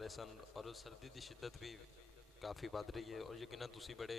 रहे सन और सर्दी की शिद्दत भी काफ़ी बढ़ रही है और यकीन तुम बड़े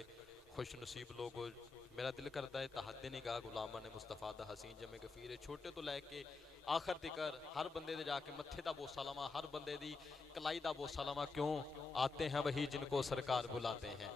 खुश नसीब लोग हो। मेरा दिल करता है तहद नहीं गा गुलाम ने मुस्तफ़ा का हसीन जमे गफीर छोटे तो लैके आखिर तिकर हर बंदे दे जाके मत्थे का बोसा लवा, हर बंदे दी कलाई का बोसा लवा। क्यों? आते हैं वही जिनको सरकार बुलाते हैं।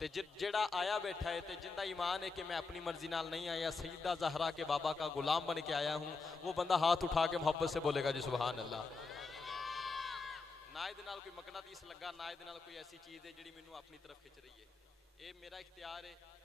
ते जि जड़ा आया बैठा है, ते ज़िंदा ईमान है कि मैं अपनी मर्ज़ी नाल नहीं आया। सईदा जहरा के बाबा का गुलाम बन के आया हूँ। वो बंदा हाथ उठा के मोहब्बत से बोलेगा जी सुबह अल्लाह। ਨਾ ਇਹਦੇ ਨਾਲ ਕੋਈ ਮਕਨਾਤੀਸ ਲੱਗਾ ਨਾ ਇਹਦੇ ਨਾਲ ਕੋਈ ਐਸੀ ਚੀਜ਼ ਹੈ ਜਿਹੜੀ ਮੈਨੂੰ ਆਪਣੀ ਤਰਫ ਖਿੱਚ ਰਹੀ ਹੈ ਇਹ ਮੇਰਾ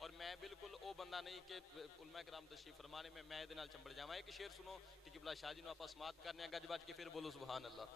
और मैं बिल्कुल वो बंदा नहीं कि उलमा कराम तशीफ फरमाने में मैं ये चंबड़ जावा। एक शेर सुनो कि किबला शाह जी आप समात करने गज बज के फिर बोलो सुबहान अल्लाह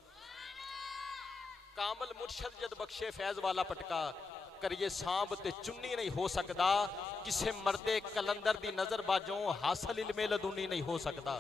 कामल मुर्शद जद बख्शे फैज वाला पटका, करिए सांब ते चुन्नी नहीं हो सकता किसी मरदे कलंधर की नज़र बाजों हासिल इलमे लदूनी नहीं हो सकता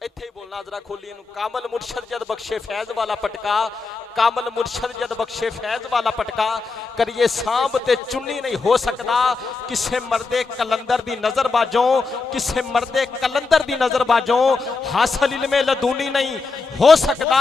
ਇੱਥੇ ਹੀ ਬੋਲਣਾ ਜ਼ਰਾ ਖੋਲੀ ਨੂੰ ਕਾਮਲ ਮੁਰਸ਼ਦ ਜਦ ਬਖਸ਼ੇ ਫੈਜ਼ ਵਾਲਾ ਪਟਕਾ ਕਾਮਲ ਮੁਰਸ਼ਦ ਜਦ ਬਖਸ਼ੇ ਫੈਜ਼ ਵਾਲਾ ਪਟਕਾ ਕਰੀਏ ਸਾਂਭ ਤੇ ਚੁੰਨੀ ਨਹੀਂ ਹੋ ਸਕਦਾ ਕਿਸੇ ਮਰਦੇ ਕਲੰਦਰ ਦੀ ਨਜ਼ਰ ਬਾਜੋਂ ਕਿਸੇ ਮਰਦੇ ਕਲੰਦਰ ਦੀ ਨਜ਼ਰ ਬਾਜੋਂ ਹਾਸਲ ਇਲਮੇ ਲਦੂਨੀ ਨਹੀਂ ਹੋ ਸਕਦਾ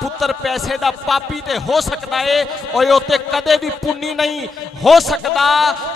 ਪੁੱਤਰ ਪੈਸੇ ਦਾ ਪਾਪੀ ਤੇ ਹੋ ਸਕਦਾ ਏ ਓਏ ਉਤੇ ਕਦੇ ਵੀ ਪੁੰਨੀ ਨਹੀਂ ਹੋ ਸਕਦਾ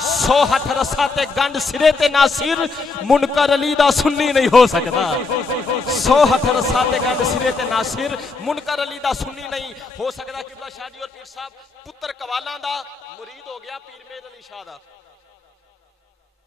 ਸੋ ਹੱਥ ਰਸਾ ਤੇ ਗੰਢ ਸਿਰੇ ਤੇ ਨਾਸਿਰ ਮੁਨਕਰ ਅਲੀ ਦਾ ਸੁੰਨੀ ਨਹੀਂ ਹੋ ਸਕਦਾ सोहत और साते का मिसरे ते नासिर मुनकर अली दा सुन्नी नहीं। हो सकदा किबला शाह जी और पीर साहब पुत्र कवाला दा मुरीद हो गया पीर मेर अली शाह दा।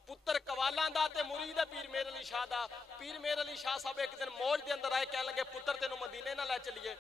पुत्र कवाला दा ते मुरीद है पीर मेर अली शाह दा। पीर मेर अली शाह साहब एक दिन मौज दे अंदर आए कह लगे पुत्र तेनु मदीने ना ले चलिए।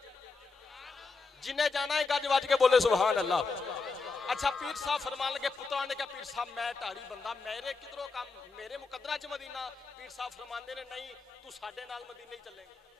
जिन्हें जाना है गज वज के बोले सुभान अल्लाह। अच्छा पीर साहब फरमान लगे पुत्रा ने कहा पीर साहब मैं ढाड़ी बंदा मेरे किधरों काम मेरे मुकदरा च मदीना पीर साहब फरमाते ने नहीं तू साडे नाल मदीने ही चलेगा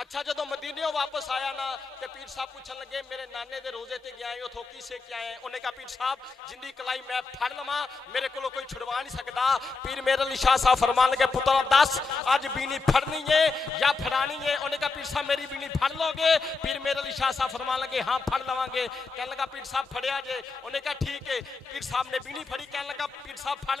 ਅੱਛਾ, ਜਦੋਂ ਮਦੀਨੇੋਂ ਵਾਪਸ ਆਇਆ ਨਾ ਤੇ ਪੀਰ ਸਾਹਿਬ ਪੁੱਛਣ ਲੱਗੇ, ਮੇਰੇ ਨਾਨੇ ਦੇ ਰੋਜ਼ੇ ਤੇ ਗਿਆ ਹਾਂ ਥੋਕੀ ਸੇ ਕਿ ਆਏ ਉਹਨੇ ਕਹਾ, ਪੀਰ ਸਾਹਿਬ, ਜਿੰਦੀ ਕਲਾਈ ਮੈਂ ਫੜ ਲਵਾਂ, ਮੇਰੇ ਕੋਲੋਂ ਕੋਈ ਛੁਡਵਾ ਨਹੀਂ ਸਕਦਾ। ਪੀਰ ਮੇਰੇ ਲਈ ਸ਼ਾਹ ਸਾਹਿਬ ਫਰਮਾਨ ਲਗੇ, ਪੁੱਤਰਾ, ਦੱਸ, ਅੱਜ ਬੀਨੀ ਫੜਨੀ ਏ ਜਾਂ ਫੜਾਣੀ ਏ? ਉਹਨੇ ਕਹਾ, ਪੀਰ ਸਾਹਿਬ, ਮੇਰੀ ਬੀਨੀ ਫੜ ਲੋਗੇ ਪੀਰ ਮੇਰੇ ਲਈ ਸ਼ਾਹ ਸਾਹਿਬ ਫਰਮਾਨ ਲਗੇ, ਹਾਂ, ਫੜ ਲਵਾਂਗੇ। ਕਹਿਣ ਲੱਗਾ, ਪੀਰ ਸਾਹਿਬ, ਫੜਿਆ ਜੇ। ਉਹਨੇ ਕਹਾ, ਠੀਕ ਏ। ਪੀਰ ਸਾਹਿਬ ਨੇ ਬੀਨੀ ਫੜੀ, ਕਹਿਣ ਲੱਗਾ, ਪੀਰ ਸਾਹਿਬ, ਫੜ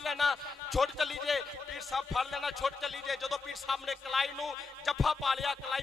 ਲੈਣਾ ਛੋੜ ਚਲੀ ਜੇ। ਪੀਰ ਸਾਹਿਬ, ਫੜ ਲੈਣਾ ਛੋੜ ਚਲੀ ਜੇ। ਜਦੋਂ ਪੀਰ ਸਾਹਿਬ ਨੇ ਕਲਾਈ ਨੂੰ ਜੱਫਾ ਪਾ ਲਿਆ, ਕਲਾਈ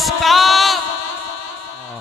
उसका।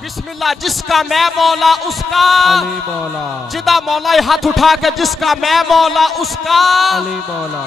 बिस्मिल्लाह जिसका मैं मौला उसका। मौला। जिदा मौला हाथ उठा के जिसका मैं मौला उसका। अली मौला।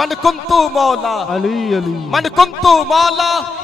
मन कुंतु मौला। अली अली। मन कुंतु मौला।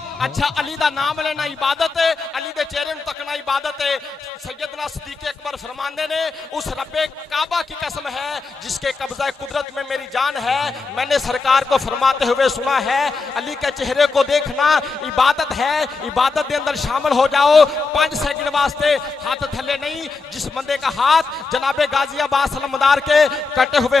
अच्छा अली का नाम लेना इबादत है, अली के चेहरे में तकना इबादत है। सैदना सदीक अकबर फरमाते ने, उस रबे काबा की कसम है, जिसके कब्जा कुदरत में मेरी जान है, मैंने सरकार को फरमाते हुए सुना है, अली के चेहरे को देखना इबादत है, इबादत के अंदर शामिल हो जाओ, पाँच सेकंड वास्ते हाथ थले नहीं, जिस बंदे का हाथ जनाब गाजियाबाद सलमदार के कटे हुए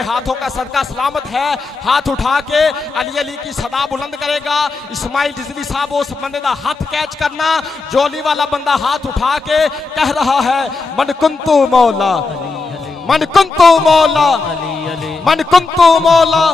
हाथों का सदका सलामत है, हाथ उठा के अली अली की सदा बुलंद करेगा, इस्माइल डिजली साहब उस उस बंदे का हाथ कैच करना, जोली वाला बंदा हाथ उठा के कह रहा है मन कुंतु मौला मन कुंतु मौला मन कुंतु मौला।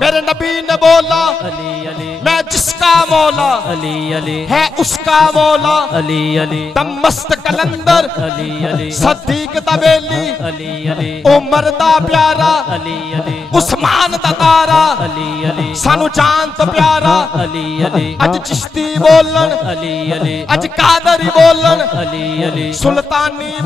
मेरे नबी ने बोला अली अली मैं जिसका मौला अली अली है उसका मौला अली अली दम मस्त कलंदर अली अली सदीक तबेली अली अली उमर दा प्यारा अली अली उस्मान दा तारा अली अली सानू जान तो प्यारा अली अली अज चिश्ती बोलन अली अली अज कादरी बोलन अली अली सुल्तानी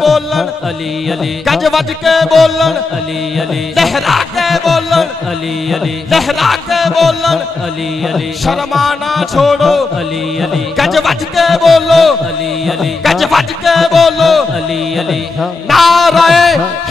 बोलन अली अली गज वज के बोलन अली अली लहरा के बोलन अली अली लहरा के बोलन अली अली शर्माना छोड़ो। अली अली। गज बज के बोलो। अली अली। गज बज के बोलो। अली अली। नारे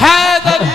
हैदरी।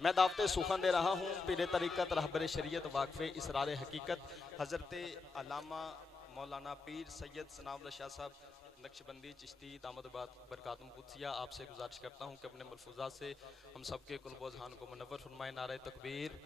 मैं दावते सुखन दे रहा हूँ। पीर तरीकत रहबर शरीयत वाकफ़े इसरार हकीकत। हज़रत अलामा मौलाना पीर सैयद सनाम रशा साहब नक्शबंदी चिश्ती दामदबाद बरकातम कुदसिया आपसे गुजारिश करता हूँ कि अपने मलफूजा से हम सबके कुलबोजहान को मनवर फरमाए। नारा तकबीर,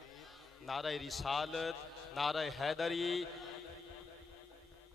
नारा रिसालत, नारा हैदरी